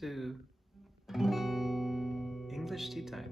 to English Tea Time.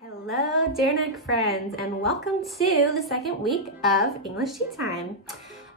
Hello, Dernek friends, and welcome to the second week of English Tea Time.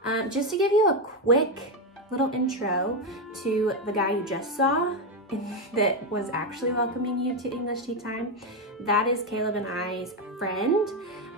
Um, just to give you a quick little intro to the guy you just saw that was actually welcoming you to English Tea Time, that is Caleb and I's friend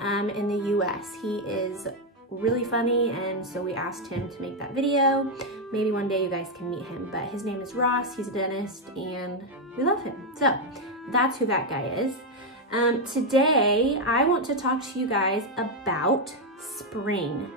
um, in the US. He is really funny and so we asked him to make that video. Maybe one day you guys can meet him, but his name is Ross, he's a dentist and we love him. So that's who that guy is. Um, today I want to talk to you guys about spring.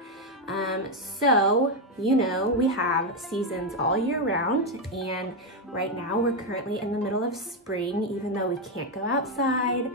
Um, so, you know, we have seasons all year round, and right now we're currently in the middle of spring, even though we can't go outside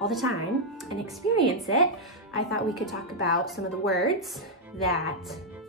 all the time and experience it. I thought we could talk about some of the words that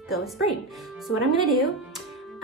go with spring. So, what I'm gonna do,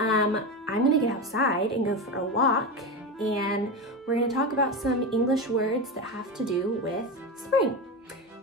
um, I'm gonna get outside and go for a walk, and we're gonna talk about some English words that have to do with spring.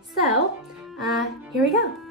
So, uh, here we go.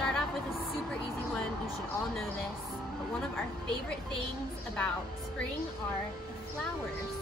Start off with a super easy one. You should all know this. But one of our favorite things about spring are the flowers.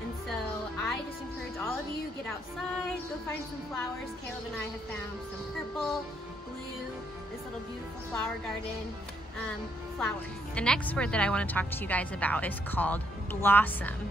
And so I just encourage all of you, get outside, go find some flowers. Caleb and I have found some purple, blue, this little beautiful flower garden, um, flowers. The next word that I want to talk to you guys about is called blossom,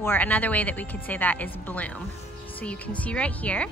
or another way that we could say that is bloom. So you can see right here,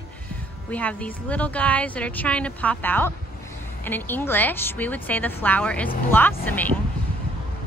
we have these little guys that are trying to pop out. And in English, we would say the flower is blossoming.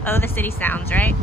Oh, the city sounds, right?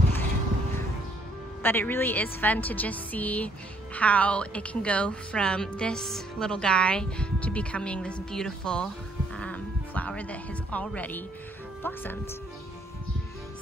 But it really is fun to just see how it can go from this little guy to becoming this beautiful um, flower that has already blossomed.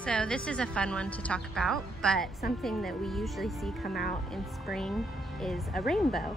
So this is a fun one to talk about, but something that we usually see come out in spring is a rainbow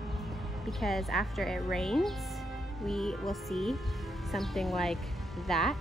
because after it rains, we will see something like that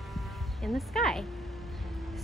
in the sky.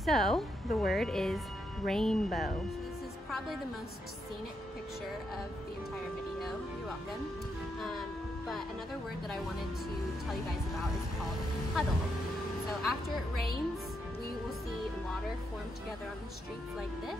So the word is rainbow. This is probably the most scenic picture of the entire video. You're welcome. Um, but another word that I wanted to tell you guys about is called puddle. So after it rains, we will see water form together on the streets like this.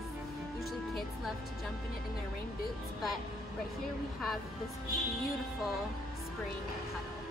Usually kids love to jump in it in their rain boots, but right here we have this beautiful spring puddle.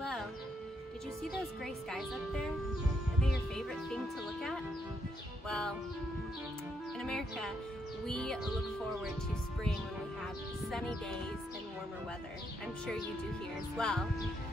Hello. Did you see those gray skies up there? Are they your favorite thing to look at? Well, in America, we look forward to spring when we have sunny days and warmer weather. I'm sure you do here as well.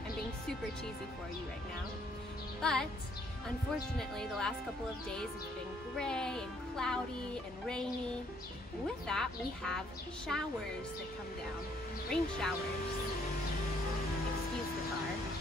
I'm being super cheesy for you right now. But unfortunately, the last couple of days have been gray and cloudy and rainy. With that, we have showers that come down, rain showers. Excuse the car.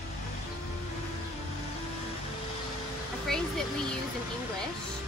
Phrase that we use in English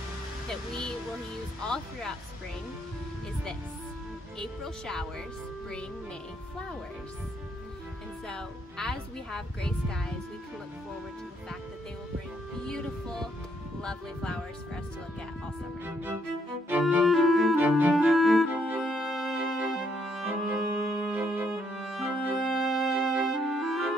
that we will use all throughout spring is this. April showers bring May flowers. And so as we have gray skies, we can look forward to the fact that they will bring beautiful, lovely flowers for us to look at all summer.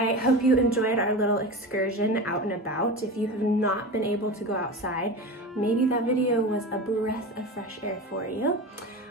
I hope you enjoyed our little excursion out and about. If you have not been able to go outside, maybe that video was a breath of fresh air for you.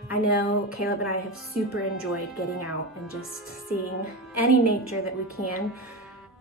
I know Caleb and I have super enjoyed getting out and just seeing any nature that we can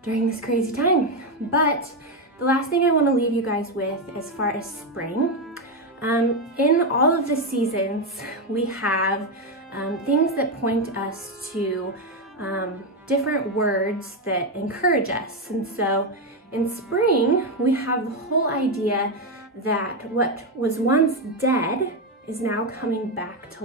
during this crazy time. But the last thing I want to leave you guys with as far as spring, um, in all of the seasons, we have um, things that point us to um, different words that encourage us. And so in spring, we have the whole idea that what was once dead is now coming back to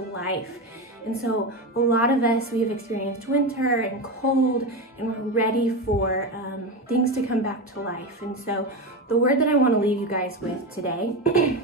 life. And so a lot of us, we have experienced winter and cold and we're ready for um, things to come back to life. And so the word that I wanna leave you guys with today,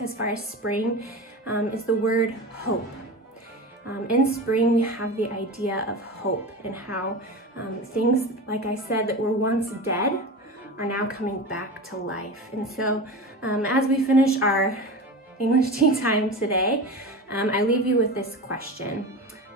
as far as spring, um, is the word hope. Um, in spring, we have the idea of hope and how um, things, like I said, that were once dead are now coming back to life. And so um, as we finish our English Tea Time today, um, I leave you with this question.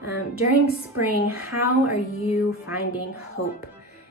Um, during spring, how are you finding hope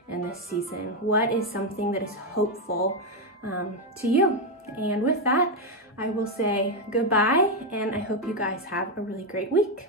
in this season? What is something that is hopeful um, to you? And with that, I will say goodbye and I hope you guys have a really great week.